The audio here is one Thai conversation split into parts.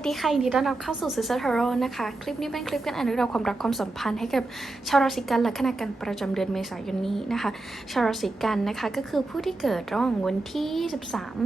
วัสดีค่ะยินดีต้อนรับเข้าสู่ Sister Tarot นะคะ คลิปนี้เป็นคลิปการอ่านเรื่องราวความรักความสัมพันธ์ให้กับชาวราศีกันและคณะกันประจำเดือนเมษายนนี้นะคะ ชาวราศีกันนะคะก็คือผู้ที่เกิดระหว่างวันที่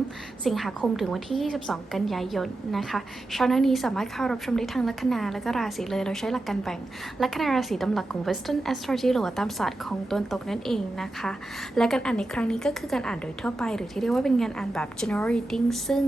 23สิงหาคมถึงวันที่22กันยายนนะคะชาวนานี้สามารถเข้ารับชมได้ทางลัคนาและก็ราศีเลยเราใช้หลักการแบ่งลัคนาราศีตามหลักของ Western Astrology หรือว่าตามศาสตร์ของตะวันตกนั่นเองนะคะ และการอ่านในครั้งนี้ก็คือการอ่านโดยทั่วไป หรือที่เรียกว่าเป็นงานอ่านแบบ general reading ซึ่ง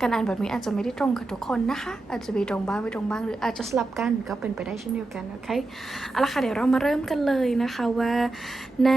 การอ่านแบบนี้อาจจะไม่ได้ตรงกับทุกคนนะคะอาจจะมีตรงบ้างไม่ตรงบ้างหรืออาจจะสลับกันก็เป็นไปได้เช่นเดียวกันโอเคเอาละค่ะเดี๋ยวเรามาเริ่มกันเลยนะคะว่าใน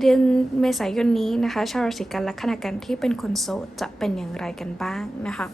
เดือนเมษายนนี้นะคะ ชาวราศีกันและคณะกันที่เป็นคนโสดจะเป็นอย่างไรกันบ้างนะคะ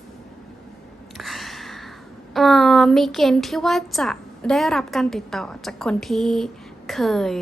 มีเกณฑ์ที่ว่าจะได้รับการติดต่อจากคนที่เคย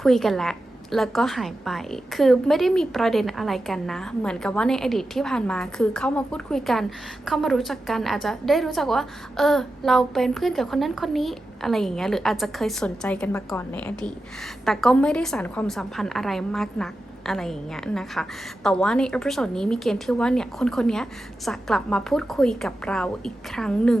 คุยกันแล้ว แล้วก็หายไป คือไม่ได้มีประเด็นอะไรกันนะ เหมือนกับว่าในอดีตที่ผ่านมา คือเข้ามาพูดคุยกัน เข้ามารู้จักกัน อาจจะได้รู้จักว่า เออ เราเป็นเพื่อนกับคนนั้นคนนี้ อะไรอย่างเงี้ย หรืออาจจะเคยสนใจกันมาก่อนในอดีต แต่ก็ไม่ได้สานความสัมพันธ์อะไรมากนัก อะไรอย่างเงี้ยนะคะ แต่ว่าในเอพิโซดนี้มีเกณฑ์ที่ว่าเนี่ยคนคนนี้จะกลับมาพูดคุยกับเราอีกครั้งหนึ่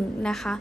งนะคะ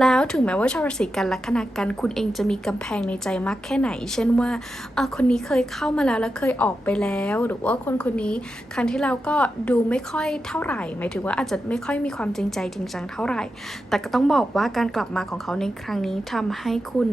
แล้วถึงแม้ว่าชาวราศีกันลัคนากันคุณเองจะมีกำแพงในใจมากแค่ไหน เช่นว่าเออคนนี้เคยเข้ามาแล้วแล้วเคยออกไปแล้ว หรือว่าคนคนนี้ครั้งที่แล้วก็ดูไม่ค่อยเท่าไหร่ หมายถึงว่าอาจจะไม่ค่อยมีความจริงใจจริงจังเท่าไหร่ แต่ก็ต้องบอกว่าการกลับมาของเขาในครั้งนี้ทำให้คุณ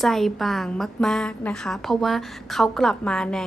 ใจบางมาก ๆนะคะ เพราะว่าเขากลับมาใน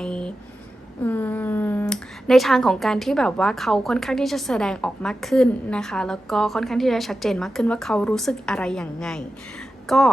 ในทางของการที่แบบว่าเขาค่อนข้างที่จะแสดงออกมากขึ้นนะคะ แล้วก็ค่อนข้างที่จะชัดเจนมากขึ้นว่าเขารู้สึกอะไรอย่างไง ก็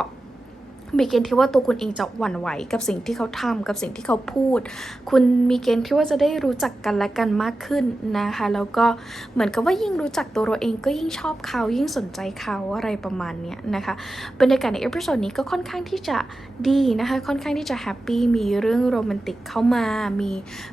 มีเกณฑ์ที่ว่าตัวคุณเองจะหวั่นไหวกับสิ่งที่เขาทำกับสิ่งที่เขาพูด คุณมีเกณฑ์ที่ว่าจะได้รู้จักกันและกันมากขึ้นนะคะ แล้วก็เหมือนกับว่ายิ่งรู้จักตัวเราเองก็ยิ่งชอบเขายิ่งสนใจเขาอะไรประมาณเนี้ยนะคะบรรยากาศในเอพิโซดนี้ก็ค่อนข้างที่จะดีนะคะ ค่อนข้างที่จะแฮปปี้มีเรื่องโรแมนติกเข้ามา มี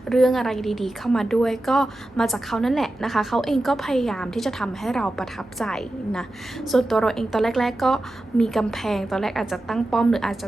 เรื่องอะไรดีๆ เข้ามาด้วย ก็มาจากเขานั่นแหละนะคะ เขาเองก็พยายามที่จะทำให้เราประทับใจนะส่วนตัวเราเองตอนแรก ๆ ก็มีกำแพงตอนแรกอาจจะตั้งป้อมหรืออาจจะ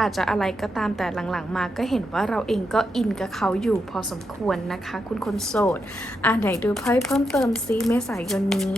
อาจจะอะไรก็ตามแต่หลังๆ มาก็เห็นว่าเราเองก็อินกับเขาอยู่พอสมควรนะคะ คุณคนโสดอ่าไหนดูไพ่เพิ่มเติมซิเมษายนนี้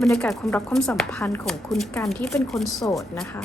บรรยากาศความรักความสัมพันธ์ของคุณกันที่เป็นคนโสดนะคะ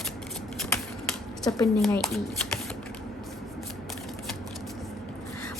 จะเป็นยังไงอีก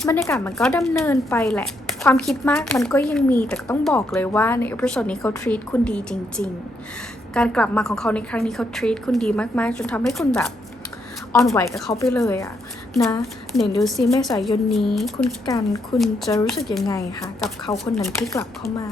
บรรยากาศมันก็ดำเนินไปแหละ ความคิดมากมันก็ยังมีแต่ต้องบอกเลยว่าในเอพิโซดนี้เขา treat คุณดีจริง ๆ การกลับมาของเขาในครั้งนี้เขา treat คุณดีมากๆ จนทำให้คุณแบบ อ่อนไหวกับเขาไปเลยอะนะไหนดูซิเมษายนนี้ คุณกันคุณจะรู้สึกยังไงคะกับเขาคนนั้นที่กลับเข้ามา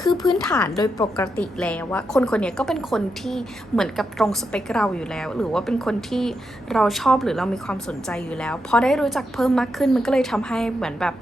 คือพื้นฐานโดยปกติแล้วว่าคนคนนี้ก็เป็นคนที่เหมือนกับตรงสเปคเราอยู่แล้ว หรือว่าเป็นคนที่เราชอบหรือเรามีความสนใจอยู่แล้วพอได้รู้จักเพิ่มมากขึ้นมันก็เลยทำให้เหมือนแบบ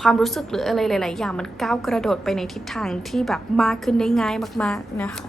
ความรู้สึกหรืออะไรหลาย ๆ อย่างมันก้าวกระโดดไปในทิศทางที่แบบมากขึ้นได้ง่ายมาก ๆ นะคะ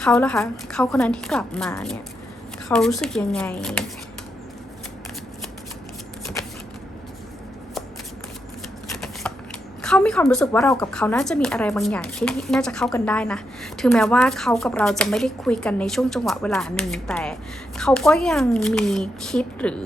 เขาล่ะคะเขาคนนั้นที่กลับมาเนี่ยเขารู้สึกยังไงเขามีความรู้สึกว่าเรากับเขาน่าจะมีอะไรบางอย่างที่น่าจะเข้ากันได้นะ ถึงแม้ว่าเขากับเราจะไม่ได้คุยกันในช่วงจังหวะเวลาหนึ่งแต่เขาก็ยังมีคิดหรือ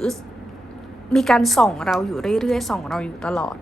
มีการส่องเราอยู่เรื่อยๆส่องเราอยู่ตลอด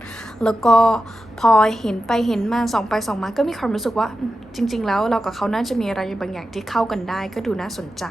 แล้วก็พอเห็นไปเห็นมาส่องไปส่องมาก็มีความรู้สึกว่าจริง ๆ แล้วเรากับเขาน่าจะมีอะไรบางอย่างที่เข้ากันได้ ก็ดูน่าสนใจ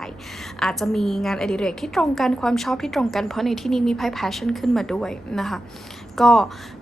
อาจจะมีงานอดิเรกที่ตรงกันความชอบที่ตรงกันเพราะในที่นี้มีไพ่ passion ขึ้นมาด้วยนะคะก็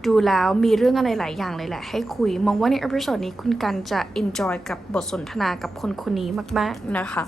ดูแล้วมีเรื่องอะไรหลายอย่างเลยแหละ ให้คุย มองว่าในเอพิโซดนี้คุณกันจะ enjoy กับบทสนทนากับคนคนนี้มาก ๆ นะคะ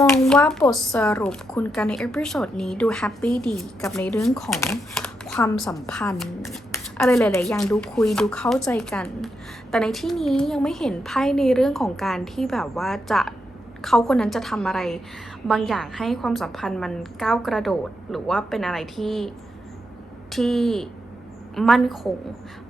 มองว่าบทสรุปคุณกันในเอพิโซดนี้ดูแฮปปี้ดีกับในเรื่องของความสัมพันธ์ อะไรหลาย ๆ อย่างดูคุยดูเข้าใจกัน แต่ในที่นี้ยังไม่เห็นไพ่ในเรื่องของการที่แบบว่าจะเขาคนนั้นจะทำอะไร บางอย่างให้ความสัมพันธ์มันก้าวกระโดด หรือว่าเป็นอะไรที่ที่มั่นคง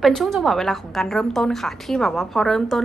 เป็นช่วงจังหวะเวลาของการเริ่มต้นค่ะ ที่แบบว่าพอเริ่มต้น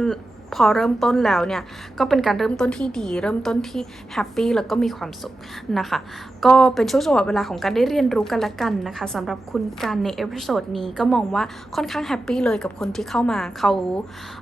พอเริ่มต้นแล้วเนี่ย ก็เป็นการเริ่มต้นที่ดี เริ่มต้นที่แฮปปี้แล้วก็มีความสุขนะคะ ก็เป็นช่วงจังหวะเวลาของการได้เรียนรู้กันละกันนะคะสำหรับคุณกันในเอพิโซดนี้ก็มองว่าค่อนข้างแฮปปี้เลยกับคนที่เข้ามาเขา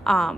อ่า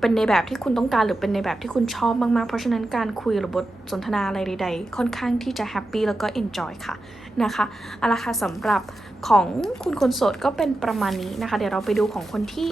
เป็นในแบบที่คุณต้องการหรือเป็นในแบบที่คุณชอบมากๆ เพราะฉะนั้นการคุยหรือบทสนทนาอะไรใดๆ ค่อนข้างที่จะแฮปปี้แล้วก็เอนจอยค่ะนะคะเอาละค่ะสำหรับของคุณคนโสดก็เป็นประมาณนี้นะคะ เดี๋ยวเราไปดูของคนที่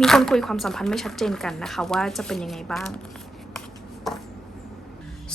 มีคนคุยความสัมพันธ์ไม่ชัดเจนกันนะคะ ว่าจะเป็นยังไงบ้าง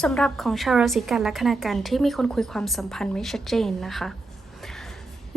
สำหรับของชาวราศีกันและคณาการที่มีคนคุยความสัมพันธ์ไม่ชัดเจนนะคะ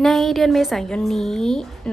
ในเดือนเมษายนนี้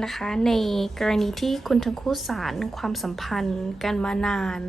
นะคะ ในกรณีที่คุณทั้งคู่สารความสัมพันธ์กันมานาน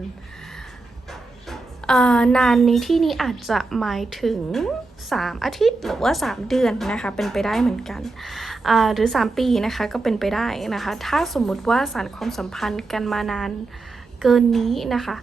นานในที่นี้อาจจะหมายถึง 3 อาทิตย์หรือว่า 3 เดือนนะคะเป็นไปได้เหมือนกัน หรือ 3 ปีนะคะก็เป็นไปได้นะคะ ถ้าสมมุติว่าสารความสัมพันธ์กันมานานเกินนี้นะคะ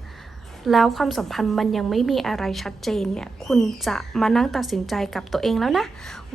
แล้วความสัมพันธ์มันยังไม่มีอะไรชัดเจนเนี่ย คุณจะมานั่งตัดสินใจกับตัวเองแล้วนะ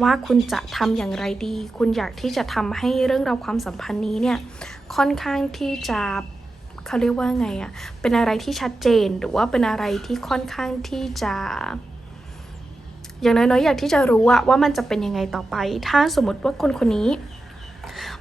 ว่าคุณจะทำอย่างไรดี คุณอยากที่จะทำให้เรื่องราวความสัมพันธ์นี้เนี่ยค่อนข้างที่จะ เขาเรียกว่าไงอะเป็นอะไรที่ชัดเจนหรือว่าเป็นอะไรที่ค่อนข้างที่จะ อย่างน้อยๆอยากที่จะรู้อะว่ามันจะเป็นยังไงต่อไป ถ้าสมมติว่าคนคนนี้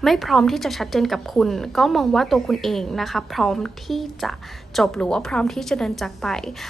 ไม่พร้อมที่จะชัดเจนกับคุณ ก็มองว่าตัวคุณเองนะคะ พร้อมที่จะจบหรือว่าพร้อมที่จะเดินจากไป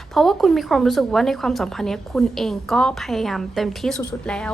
เพราะว่าคุณมีความรู้สึกว่าในความสัมพันธ์นี้คุณเองก็พยายามเต็มที่สุดๆแล้ว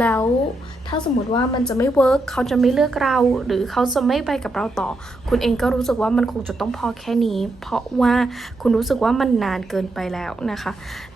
แล้ว ถ้าสมมติว่ามันจะไม่เวิร์กเขาจะไม่เลือกเรา หรือเขาจะไม่ไปกับเราต่อ คุณเองก็รู้สึกว่ามันคงจะต้องพอแค่นี้ เพราะว่าคุณรู้สึกว่ามันนานเกินไปแล้วนะคะ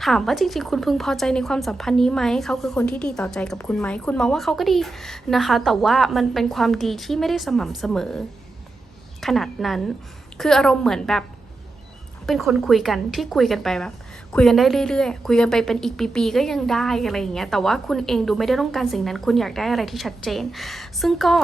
ถามว่าจริง ๆ คุณพึงพอใจในความสัมพันธ์นี้ไหมเขาคือคนที่ดีต่อใจกับคุณไหมคุณมองว่าเขาก็ดีนะคะ แต่ว่ามันเป็นความดีที่ไม่ได้สม่ำเสมอ ขนาดนั้น คืออารมณ์เหมือนแบบ เป็นคนคุยกันที่คุยกันไปแบบ คุยกันได้เรื่อยๆ คุยกันไปเป็นอีกปีๆก็ยังได้อะไรอย่างเงี้ยแต่ว่าคุณเองดูไม่ได้ต้องการสิ่งนั้น คุณอยากได้อะไรที่ชัดเจน ซึ่งก็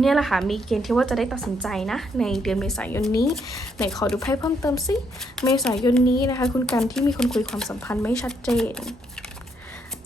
เนี่ยแหละค่ะมีเกณฑ์ที่ว่าจะได้ตัดสินใจนะ ในเดือนเมษายนนี้ไหนขอดูไพ่เพิ่มเติมสิเมษายนนี้นะคะ คุณการที่มีคนคุยความสัมพันธ์ไม่ชัดเจน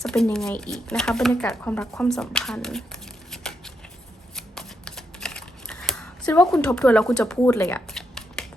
จะเป็นยังไงอีกนะคะ บรรยากาศความรักความสัมพันธ์คิดว่าคุณทบทวนแล้วคุณจะพูดเลยอะ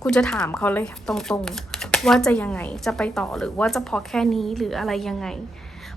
คุณจะถามเขาเลยตรงๆ ว่าจะยังไงจะไปต่อหรือว่าจะพอแค่นี้หรืออะไรยังไง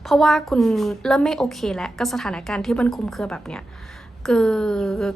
เพราะว่าคุณเริ่มไม่โอเคแล้วกับสถานการณ์ที่มันคุมเครือแบบเนี้ยก็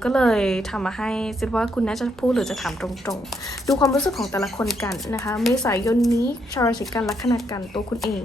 ก็เลยทำมาให้คิดว่าคุณน่าจะพูดหรือจะถามตรงๆ ดูความรู้สึกของแต่ละคนกันนะคะ เมษายนนี้ชาวราศีกันลัคนากันตัวคุณเอง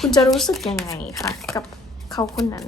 คุณจะรู้สึกยังไงคะกับเขาคนนั้น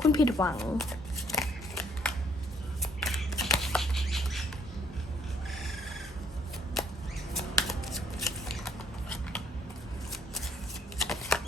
คุณผิดหวัง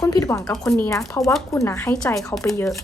คุณผิดหวังกับคนนี้นะ เพราะว่าคุณนะให้ใจเขาไปเยอะ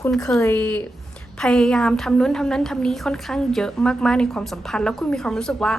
คุณเคยพยายามทำนู้นทำนั้นทำนี้ค่อนข้างเยอะมากๆในความสัมพันธ์ แล้วคุณมีความรู้สึกว่า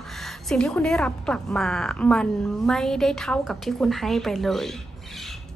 สิ่งที่คุณได้รับกลับมา มันไม่ได้เท่ากับที่คุณให้ไปเลย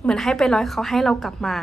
เหมือนให้ไปร้อยเขาให้เรากลับมา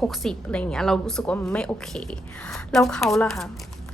หกสิบอะไรเงี้ยเรารู้สึกว่ามันไม่โอเค แล้วเขาล่ะคะ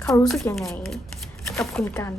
เขารู้สึกยังไงกับคุณกัน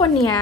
คนเนี้ย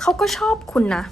เขาก็ชอบคุณนะ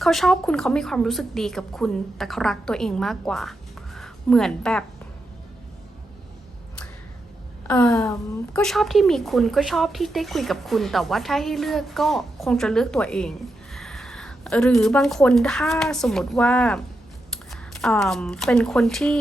เขาชอบคุณเขามีความรู้สึกดีกับคุณ แต่เขารักตัวเองมากกว่า เหมือนแบบเอ่อก็ชอบที่มีคุณก็ชอบที่ได้คุยกับคุณ แต่ว่าถ้าให้เลือกก็คงจะเลือกตัวเอง หรือบางคนถ้าสมมติว่า เป็นคนที่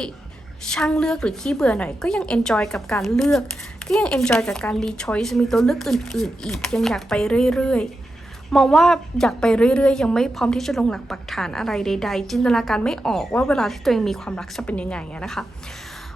ช่างเลือกหรือขี้เบื่อหน่อย ก็ยัง enjoy กับการเลือก ก็ยัง enjoy กับการมี choice มีตัวเลือกอื่น ๆ อีกยังอยากไปเรื่อยๆมองว่าอยากไปเรื่อย ๆ ยังไม่พร้อมที่จะลงหลักปักฐานอะไรใด ๆ จินตนาการไม่ออกว่าเวลาที่ตัวเองมีความรักจะเป็นยังไงนะคะ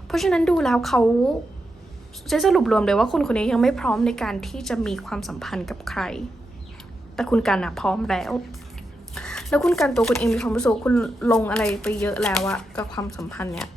เพราะฉะนั้นดูแล้วเขาจะสรุปรวมเลยว่าคนคนนี้ยังไม่พร้อมในการที่จะมีความสัมพันธ์กับใคร แต่คุณกันอะพร้อมแล้ว แล้วคุณกันตัวคุณเองมีความรู้สึกคุณลงอะไรไปเยอะแล้วอะกับความสัมพันธ์เนี้ย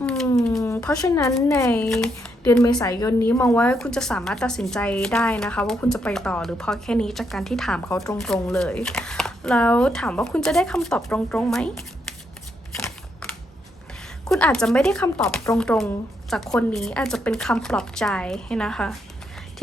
อืมเพราะฉะนั้นในเดือนเมษายนนี้มองว่าคุณจะสามารถตัดสินใจได้นะคะ ว่าคุณจะไปต่อหรือพอแค่นี้จากการที่ถามเขาตรงๆเลย แล้วถามว่าคุณจะได้คำตอบตรงๆไหมคุณอาจจะไม่ได้คำตอบตรงๆ จากคนนี้อาจจะเป็นคำปลอบใจนะคะ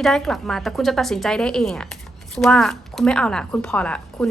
ที่ได้กลับมา แต่คุณจะตัดสินใจได้เองอะว่าคุณไม่เอาละคุณพอละ คุณ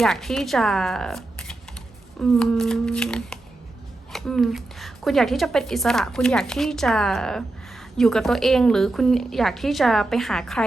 อยากที่จะอืมอืมคุณอยากที่จะเป็นอิสระ คุณอยากที่จะ อยู่กับตัวเองหรือคุณอยากที่จะไปหาใคร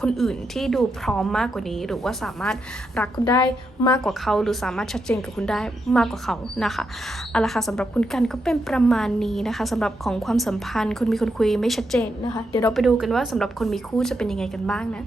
คนอื่นที่ดูพร้อมมากกว่านี้ หรือว่าสามารถรักคุณได้มากกว่าเขา หรือสามารถชัดเจนกับคุณได้มากกว่าเขานะคะเอาละค่ะสำหรับคุณกันก็เป็นประมาณนี้นะคะสำหรับของความสัมพันธ์คุณมีคนคุยไม่ชัดเจนนะคะ เดี๋ยวเราไปดูกันว่าสำหรับคนมีคู่จะเป็นยังไงกันบ้างนะ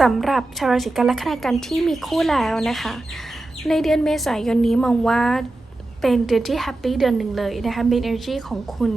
สำหรับชาวราศีกันและคณะกันที่มีคู่แล้วนะคะ ในเดือนเมษายนนี้มองว่า เป็นเดือนที่แฮปปี้เดือนหนึ่งเลยนะคะเป็นอร์จีของคุณ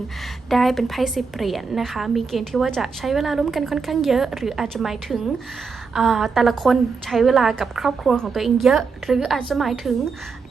ได้เป็นไพ่สิบเหรียญนะคะ มีเกณฑ์ที่ว่าจะใช้เวลาร่วมกันค่อนข้างเยอะ หรืออาจจะหมายถึงแต่ละคนใช้เวลากับครอบครัวของตัวเองเยอะ หรืออาจจะหมายถึง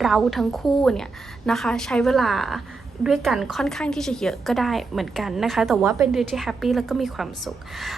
เราทั้งคู่เนี่ยนะคะใช้เวลา ด้วยกันค่อนข้างที่จะเยอะก็ได้เหมือนกันนะคะ แต่ว่าเป็นเดือนที่แฮปปี้แล้วก็มีความสุข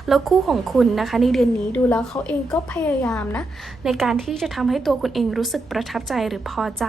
แล้วคู่ของคุณนะคะ ในเดือนนี้ดูแล้วเขาเองก็พยายามนะ ในการที่จะทำให้ตัวคุณเองรู้สึกประทับใจหรือพอใจ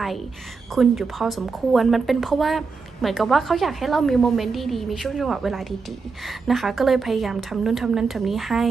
คุณอยู่พอสมควรมันเป็นเพราะว่าเหมือนกับว่าเขาอยากให้เรามีโมเมนต์ดีๆ มีช่วงจังหวะเวลาดีๆนะคะ ก็เลยพยายามทำนู่นทำนั้นทำนี้ให้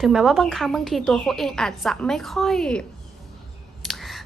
ถึงแม้ว่าบางครั้งบางทีตัวเขาเองอาจจะไม่ค่อย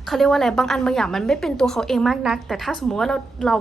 เขาเรียกว่าอะไรบางอันบางอย่างมันไม่เป็นตัวเขาเองมากนัก แต่ถ้าสมมติว่าเราเรา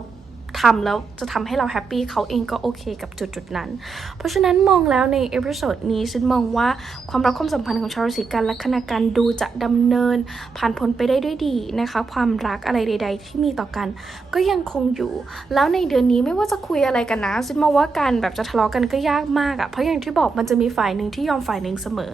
ทำแล้วจะทำให้เราแฮปปี้เขาเองก็โอเคกับจุดจุดนั้น เพราะฉะนั้นมองแล้วในเอพิโซดนี้ฉันมองว่าความรักความสัมพันธ์ของชาวราศีกันและคณะกันดูจะดำเนิน ผ่านพ้นไปได้ด้วยดีนะคะ ความรักอะไรใด ๆ ที่มีต่อกัน ก็ยังคงอยู่ แล้วในเดือนนี้ไม่ว่าจะคุยอะไรกันนะฉันมองว่าการแบบจะทะเลาะกันก็ยากมากอะ่ะเพราะอย่างที่บอกมันจะมีฝ่ายหนึ่งที่ยอมฝ่ายหนึ่งเสมอ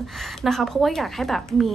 นะคะ เพราะว่าอยากให้แบบมี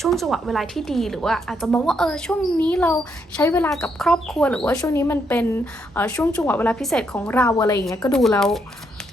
ช่วงจังหวะเวลาที่ดีหรือว่าอาจจะมองว่าเออช่วงนี้เราใช้เวลากับครอบครัว หรือว่าช่วงนี้มันเป็นเช่วงจังหวะเวลาพิเศษของเราอะไรอย่างเงี้ยก็ดูแล้ว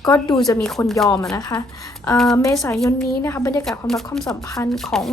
ก็ดูจะมีคนยอมนะคะเเมษายนนี้นะคะบรรยากาศความรักความสัมพันธ์ของ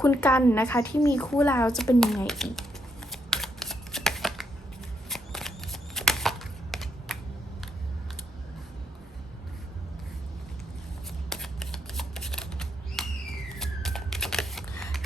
คุณกันนะคะ ที่มีคู่แล้วจะเป็นยังไงอีก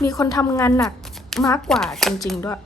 มีคนทำงานหนักมากกว่าจริง ๆ ด้วย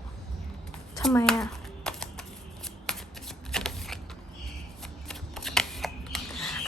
ทำไมอะ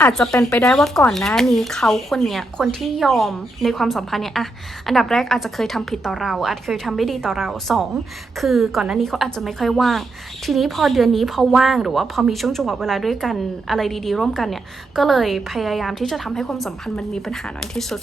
อาจจะเป็นไปได้ว่าก่อนหน้านี้เขาคนเนี้ยคนที่ยอมในความสัมพันธ์เนี่ยอะอันดับแรกอาจจะเคยทำผิดต่อเรา อาจเคยทำไม่ดีต่อเราสองคือก่อนหน้านี้เขาอาจจะไม่ค่อยว่าง ทีนี้พอเดือนนี้พอว่างหรือว่าพอมีช่วงจังหวะเวลาด้วยกันอะไรดี ๆ ร่วมกันเนี่ยก็เลยพยายามที่จะทำให้ความสัมพันธ์มันมีปัญหาน้อยที่สุด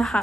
นะคะ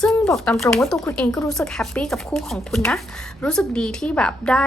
ซึ่ง บอกตามตรงว่าตัวคุณเองก็รู้สึกแฮปปี้กับคู่ของคุณนะ รู้สึกดีที่แบบได้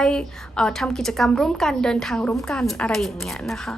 ทำกิจกรรมร่วมกันเดินทางร่วมกันอะไรอย่างเงี้ยนะคะ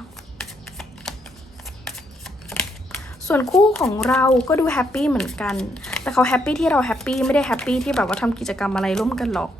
ส่วนคู่ของเราก็ดูแฮปปี้เหมือนกัน แต่เขาแฮปปี้ที่เราแฮปปี้ไม่ได้แฮปปี้ที่แบบว่าทำกิจกรรมอะไรร่วมกันหรอก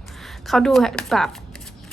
เขาดูแบบ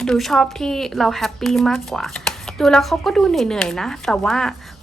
ดูชอบที่เราแฮปปี้มากกว่า ดูแล้วเขาก็ดูเหนื่อยๆนะ แต่ว่า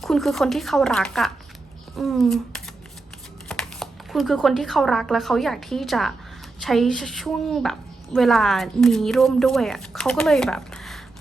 คุณคือคนที่เขารักอะ่ะ อืม คุณคือคนที่เขารักและเขาอยากที่จะใช้ช่วงแบบเวลานี้ร่วมด้วยอะ่ะเขาก็เลยแบบ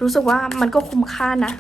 รู้สึกว่ามันก็คุ้มค่านะ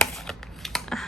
อะ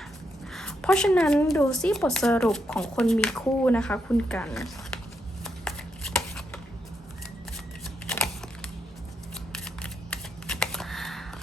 เพราะฉะนั้นดูซิบทสรุปของคนมีคู่นะคะ คุณกัน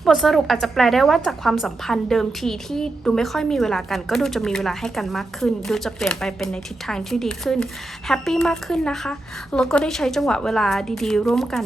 บทสรุปอาจจะแปลได้ว่าจากความสัมพันธ์เดิมทีที่ดูไม่ค่อยมีเวลากัน ก็ดูจะมีเวลาให้กันมากขึ้น ดูจะเปลี่ยนไปเป็นในทิศทางที่ดีขึ้นแฮปปี้มากขึ้นนะคะแล้วก็ได้ใช้จังหวะเวลาดีๆ ร่วมกัน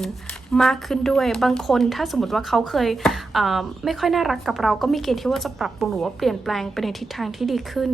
มากขึ้นด้วย บางคนถ้าสมมติว่าเขาเคยเไม่ค่อยน่ารักกับเราก็มีเกณฑ์ที่ว่าจะปรับปรุงหรือว่าเปลี่ยนแปลงไปในทิศทางที่ดีขึ้น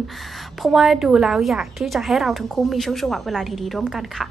เพราะว่าดูแล้วอยากที่จะให้เราทั้งคู่มีช่วงจังหวะเวลาดีๆร่วมกันค่ะ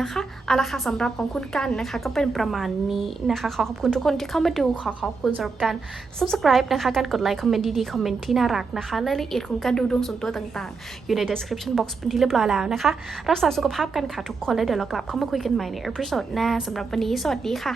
นะคะเอาละค่ะสำหรับของคุณกันนะคะ ก็เป็นประมาณนี้นะคะ ขอขอบคุณทุกคนที่เข้ามาดูขอขอบคุณสำหรับการ subscribe นะคะ การกดไลค์คอมเมนต์ดีๆคอมเมนต์ที่น่ารักนะคะรายละเอียดของการดูดวงส่วนตัวต่างๆ อยู่ใน description box เป็นที่เรียบร้อยแล้วนะคะ รักษาสุขภาพกันค่ะทุกคนแล้วเดี๋ยวเรากลับเข้ามาคุยกันใหม่ในเอพิโซดหน้าสำหรับวันนี้สวัสดีค่ะ